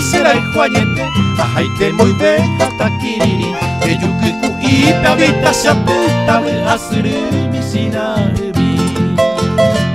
serai juañete ajaite moide hata kiriri Eyukuku ipe abita shaputa we asuru misina ebi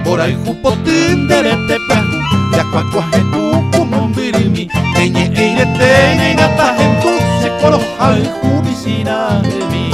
Borai jupotun derete pehu Yakwakwa hetu kumombirimi Enye eirete neinata hentu Sekolo hai jubisina ebi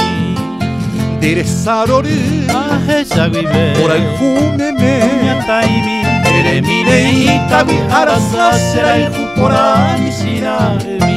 Deresaroru Ahe shaguibe Borai jumeme Nyataimi Ere mine itabi arasa Serai jupora misina ebi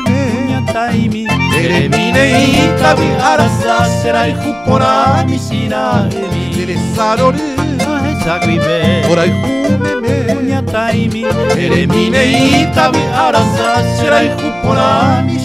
Nyataimi Ere mine itabi arasa Serai jupora misina ebi Deresaroru Ahe shaguibe Borai jumeme Nyataimi Ere mine itabi arasa Serai jupora misina